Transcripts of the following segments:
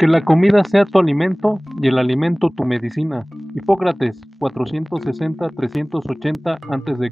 Que la comida sea tu alimento y el alimento tu medicina. Hipócrates 460-380 a.C.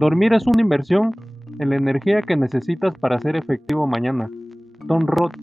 Dormir es una inversión en la energía que necesitas para ser efectivo mañana. Tom Roth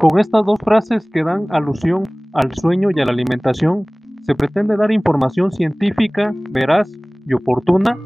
Con estas dos frases que dan alusión al sueño y a la alimentación, se pretende dar información científica, veraz y oportuna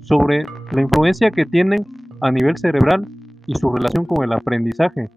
sobre la influencia que tienen a nivel cerebral y su relación con el aprendizaje.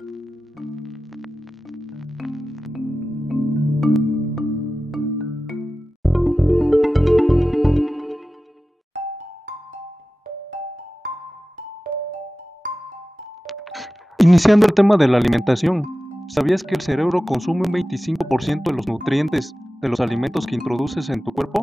Iniciando el tema de la alimentación, ¿sabías que el cerebro consume un 25% de los nutrientes de los alimentos que introduces en tu cuerpo?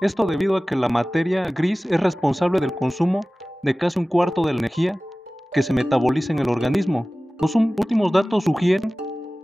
Esto debido a que la materia gris es responsable del consumo de casi un cuarto de la energía que se metaboliza en el organismo. Los últimos datos sugieren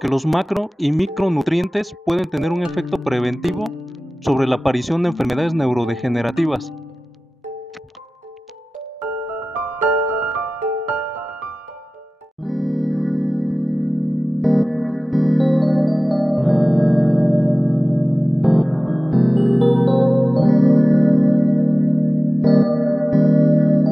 que los macro y micronutrientes pueden tener un efecto preventivo sobre la aparición de enfermedades neurodegenerativas.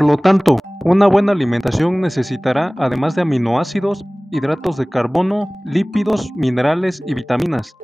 Por lo tanto, una buena alimentación necesitará, además de aminoácidos, hidratos de carbono, lípidos, minerales y vitaminas.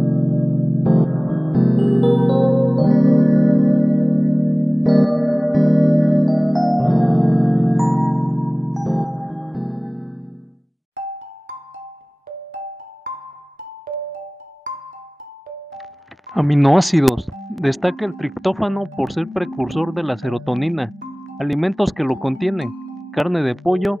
Aminoácidos. Destaca el triptófano por ser precursor de la serotonina. Alimentos que lo contienen. Carne de pollo,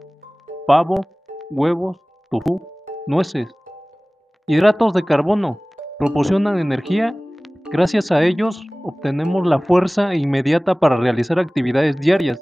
pavo, huevos, tofu, nueces. Hidratos de carbono. Proporcionan energía. Gracias a ellos obtenemos la fuerza inmediata para realizar actividades diarias.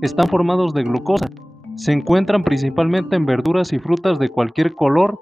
Están formados de glucosa. Se encuentran principalmente en verduras y frutas de cualquier color,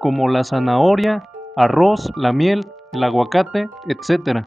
como la zanahoria, arroz, la miel, el aguacate, etc.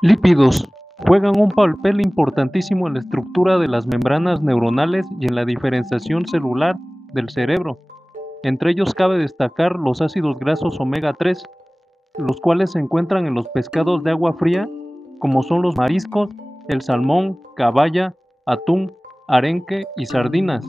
Lípidos juegan un papel importantísimo en la estructura de las membranas neuronales y en la diferenciación celular del cerebro. Entre ellos cabe destacar los ácidos grasos omega 3, los cuales se encuentran en los pescados de agua fría, como son los mariscos, el salmón, caballa, atún, arenque y sardinas.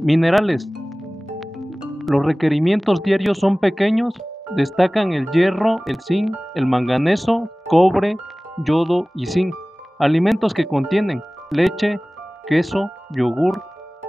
Minerales. Los requerimientos diarios son pequeños, destacan el hierro, el zinc, el manganeso, cobre, yodo y zinc. Alimentos que contienen leche, queso, yogur,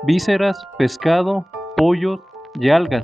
vísceras, pescado, pollos y algas.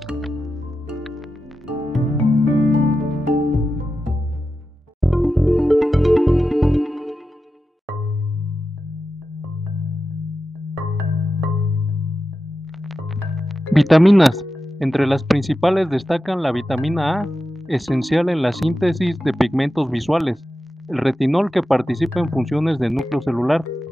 Vitaminas. Entre las principales destacan la vitamina A, esencial en la síntesis de pigmentos visuales, el retinol que participa en funciones del núcleo celular,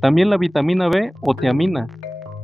también la vitamina B o tiamina,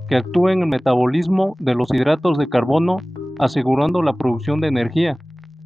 que actúa en el metabolismo de los hidratos de carbono, asegurando la producción de energía.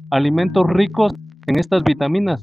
Alimentos ricos en estas vitaminas,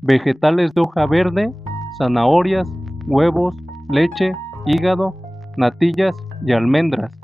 vegetales de hoja verde, zanahorias, huevos, leche, hígado, natillas y almendras.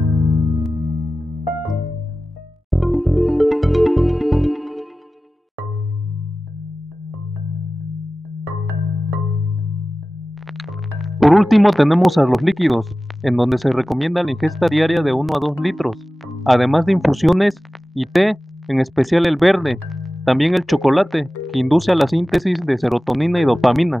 Por último tenemos a los líquidos, en donde se recomienda la ingesta diaria de 1 a 2 litros, además de infusiones y té, en especial el verde, también el chocolate, que induce a la síntesis de serotonina y dopamina.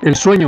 El sueño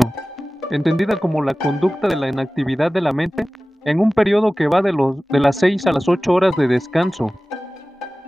entendida como la conducta de la inactividad de la mente en un periodo que va de, los, de las 6 a las 8 horas de descanso.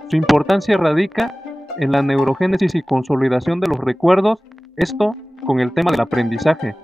Su importancia radica en la neurogénesis y consolidación de los recuerdos, esto con el tema del aprendizaje.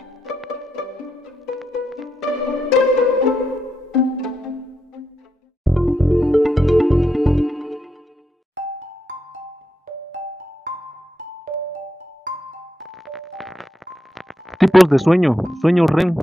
De sueño. Sueño REM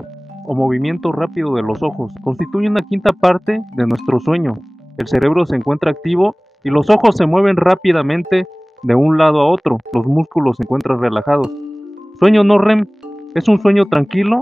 o movimiento rápido de los ojos. Constituye una quinta parte de nuestro sueño. El cerebro se encuentra activo y los ojos se mueven rápidamente de un lado a otro. Los músculos se encuentran relajados. Sueño no REM es un sueño tranquilo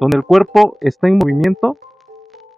donde el cuerpo está en movimiento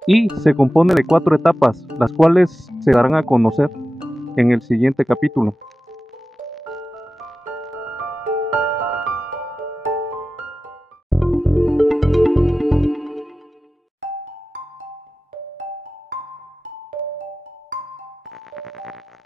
y se compone de cuatro etapas, las cuales se darán a conocer en el siguiente capítulo.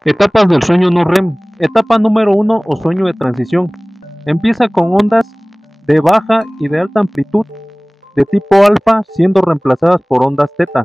Etapas del sueño no REM. Etapa número 1 o sueño de transición. Empieza con ondas de baja y de alta amplitud de tipo alfa siendo reemplazadas por ondas teta.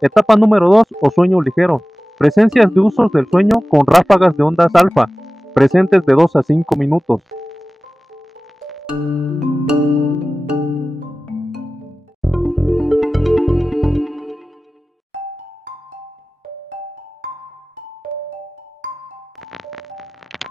Etapa número 2 o sueño ligero. Presencias de usos del sueño con ráfagas de ondas alfa, presentes de 2 a 5 minutos.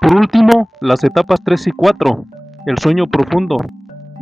Por último, las etapas 3 y 4, el sueño profundo,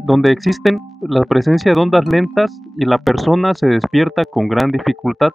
donde existen la presencia de ondas lentas y la persona se despierta con gran dificultad.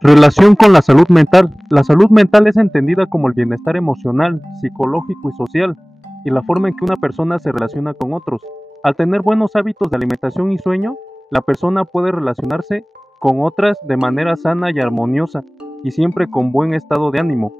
Relación con la salud mental. La salud mental es entendida como el bienestar emocional, psicológico y social y la forma en que una persona se relaciona con otros. Al tener buenos hábitos de alimentación y sueño, la persona puede relacionarse con otras de manera sana y armoniosa y siempre con buen estado de ánimo.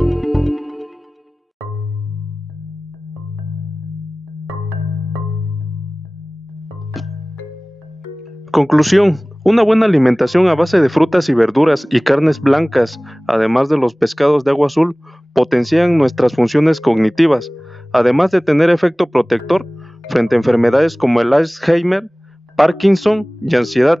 Conclusión. Una buena alimentación a base de frutas y verduras y carnes blancas, además de los pescados de agua azul, potencian nuestras funciones cognitivas, además de tener efecto protector frente a enfermedades como el Alzheimer, Parkinson y ansiedad.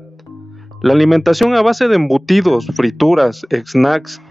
La alimentación a base de embutidos, frituras, snacks,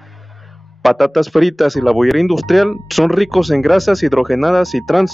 patatas fritas y la bollería industrial son ricos en grasas hidrogenadas y trans,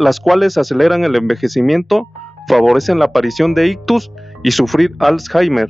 las cuales aceleran el envejecimiento, favorecen la aparición de ictus y sufrir Alzheimer.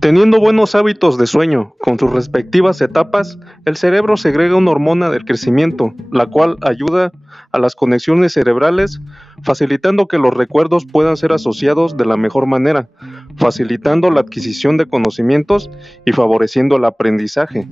Teniendo buenos hábitos de sueño con sus respectivas etapas, el cerebro segrega una hormona del crecimiento, la cual ayuda a las conexiones cerebrales, facilitando que los recuerdos puedan ser asociados de la mejor manera, facilitando la adquisición de conocimientos y favoreciendo el aprendizaje.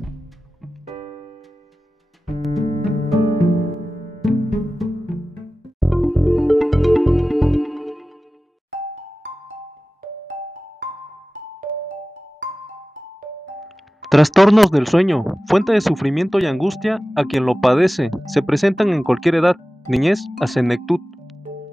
Trastornos del sueño, fuente de sufrimiento y angustia a quien lo padece, se presentan en cualquier edad, niñez a senectud.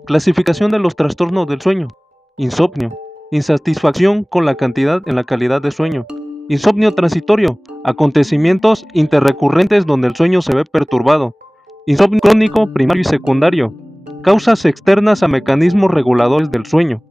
Clasificación de los trastornos del sueño. Insomnio, insatisfacción con la cantidad en la calidad de sueño. Insomnio transitorio, acontecimientos interrecurrentes donde el sueño se ve perturbado. Insomnio crónico primario y secundario, causas externas a mecanismos reguladores del sueño.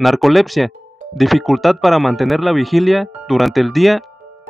Narcolepsia, dificultad para mantener la vigilia durante el día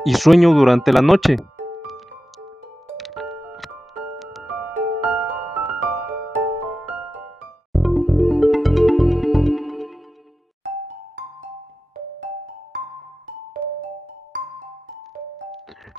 y sueño durante la noche.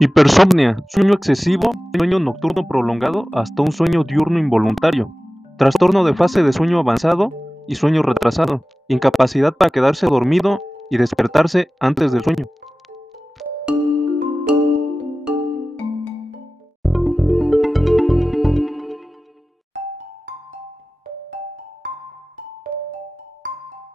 Hipersomnia, sueño excesivo, sueño nocturno prolongado hasta un sueño diurno involuntario, trastorno de fase de sueño avanzado y sueño retrasado, incapacidad para quedarse dormido y despertarse antes del sueño.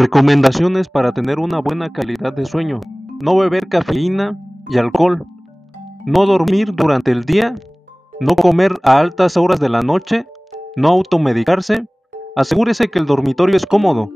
Recomendaciones para tener una buena calidad de sueño. No beber cafeína y alcohol. No dormir durante el día. No comer a altas horas de la noche. No automedicarse. Asegúrese que el dormitorio es cómodo.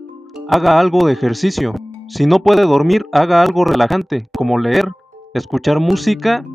Haga algo de ejercicio. Si no puede dormir, haga algo relajante, como leer, escuchar música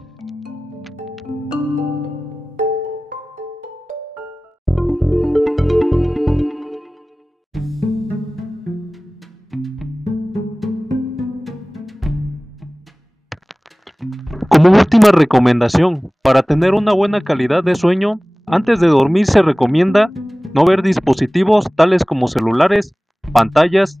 Como última recomendación, para tener una buena calidad de sueño, antes de dormir se recomienda no ver dispositivos tales como celulares, pantallas,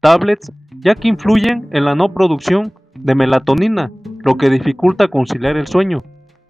tablets, ya que influyen en la no producción de melatonina, lo que dificulta conciliar el sueño,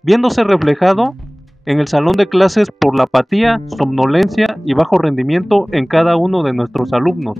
viéndose reflejado en el salón de clases por la apatía, somnolencia y bajo rendimiento en cada uno de nuestros alumnos.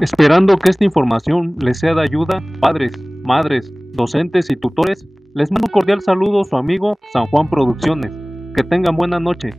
Esperando que esta información les sea de ayuda, padres, madres, docentes y tutores, les mando un cordial saludo su amigo San Juan Producciones. Que tengan buena noche.